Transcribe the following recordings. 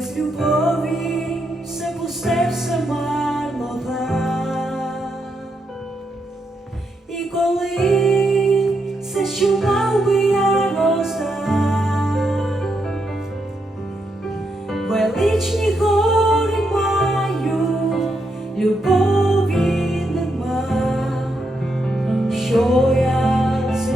без любові все пусте все.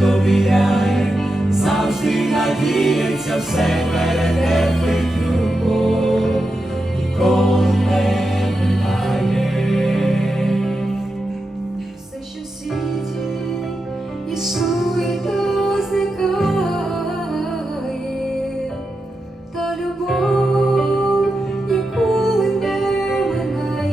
довіряє, завжди надіється все перетерпить.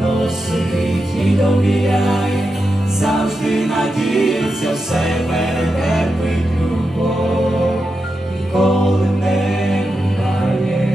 носить і довіряє, завжди надіється в себе терпить любов, ніколи не буває.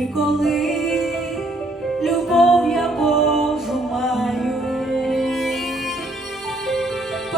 І коли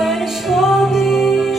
перешкоди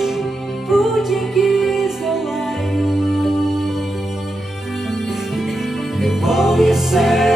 будь-які здолаю. Любові серце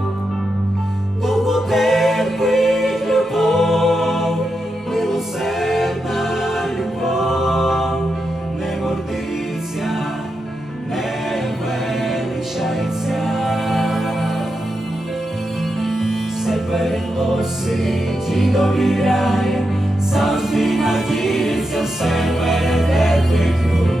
просить і довіряє, завжди надіється все перед тих.